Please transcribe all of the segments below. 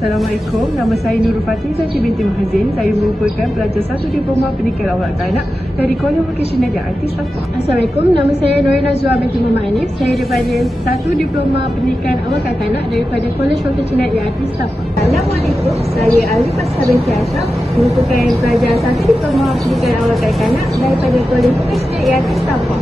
Assalamualaikum. Nama saya Nurul Fatih Zati binti Mahazin. Saya merupakan pelajar satu diploma pendidikan awal kanak dari Kuala Vocational dan IT Tapak. Assalamualaikum, nama saya Norin Azwa binti Muhammad Hanif. Saya daripada satu diploma pendidikan awal kanak daripada College Vocational IAT Stafa. Assalamualaikum, saya Alif Asha binti Ashraf merupakan pelajar satu diploma pendidikan awal kanak daripada College Vocational IAT Stafa.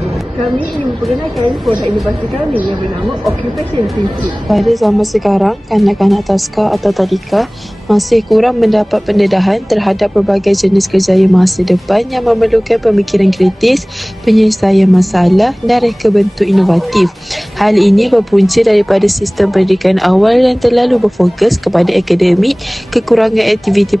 Kami ingin memperkenalkan produk inovasi kami yang bernama Occupation Thinking. Pada zaman sekarang, kanak-kanak taska atau tadika masih kurang mendapat pendedahan terhadap pelbagai jenis kerjaya masa depan yang memerlukan pemikiran kritis, penyelesaian masalah dan reka bentuk inovatif. Hal ini berpunca daripada sistem pendidikan awal yang terlalu berfokus kepada akademik, kekurangan aktiviti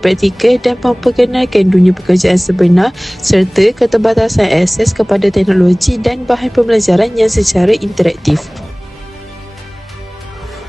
praktikal dan memperkenalkan dunia pekerjaan sebenar serta keterbatasan akses kepada teknologi dan bahan pembelajaran yang secara interaktif.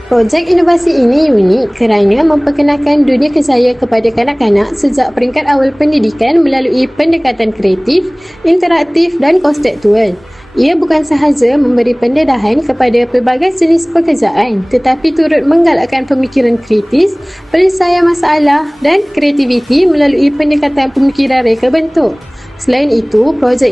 Projek inovasi ini unik kerana memperkenalkan dunia kerjaya kepada kanak-kanak sejak peringkat awal pendidikan melalui pendekatan kreatif, interaktif dan konseptual. Ia bukan sahaja memberi pendedahan kepada pelbagai jenis pekerjaan tetapi turut menggalakkan pemikiran kritis, penyelesaian masalah dan kreativiti melalui pendekatan pemikiran reka bentuk. Selain itu, projek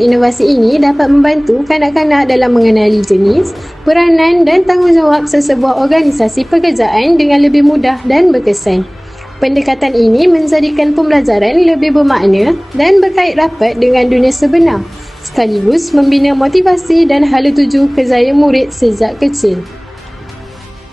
inovasi ini dapat membantu kanak-kanak dalam mengenali jenis, peranan dan tanggungjawab sesebuah organisasi pekerjaan dengan lebih mudah dan berkesan. Pendekatan ini menjadikan pembelajaran lebih bermakna dan berkait rapat dengan dunia sebenar sekaligus membina motivasi dan hala tuju kerjaya murid sejak kecil.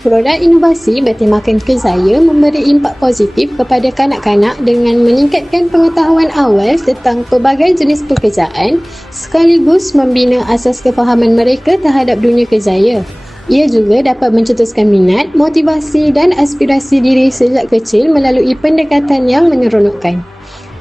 Produk inovasi bertemakan kerjaya memberi impak positif kepada kanak-kanak dengan meningkatkan pengetahuan awal tentang pelbagai jenis pekerjaan sekaligus membina asas kefahaman mereka terhadap dunia kerjaya. Ia juga dapat mencetuskan minat, motivasi dan aspirasi diri sejak kecil melalui pendekatan yang menyeronokkan.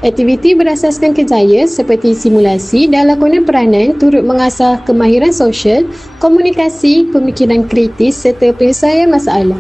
Aktiviti berasaskan kerjaya seperti simulasi dan lakonan peranan turut mengasah kemahiran sosial, komunikasi, pemikiran kritis serta penyelesaian masalah.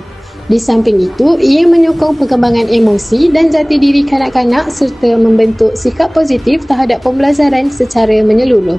Di samping itu, ia menyokong perkembangan emosi dan jati diri kanak-kanak serta membentuk sikap positif terhadap pembelajaran secara menyeluruh.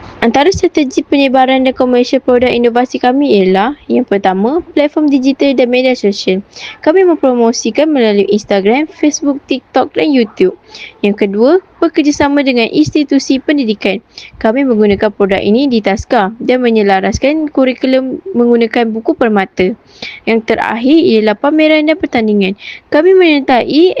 Antara strategi penyebaran dan komersial produk inovasi kami ialah yang pertama, platform digital dan media sosial. Kami mempromosikan melalui Instagram, Facebook, TikTok dan YouTube. Yang kedua, bekerjasama dengan institusi pendidikan. Kami menggunakan produk ini di Taska dan menyelaraskan kurikulum menggunakan buku permata. Yang terakhir ialah pameran dan pertandingan. Kami menyertai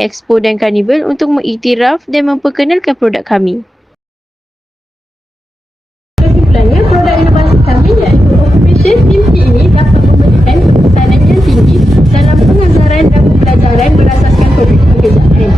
expo dan karnival untuk mengiktiraf dan memperkenalkan produk kami. Produk inovasi kami iaitu Occupation Thinking ini dapat memberikan kesanan yang tinggi dalam pengajaran dan pembelajaran berasaskan topik pekerjaan.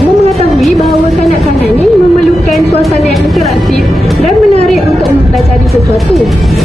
Umum mengetahui bahawa kanak-kanak ini memerlukan suasana yang interaktif dan menarik untuk mempelajari sesuatu.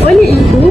Oleh itu,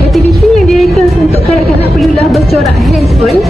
aktiviti yang direka untuk kanak-kanak perlulah bercorak hands-on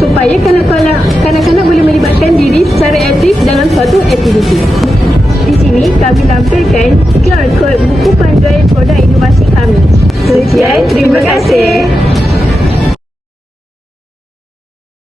supaya kanak-kanak kanak-kanak boleh melibatkan diri secara aktif dalam suatu aktiviti. Di sini kami lampirkan QR code buku panduan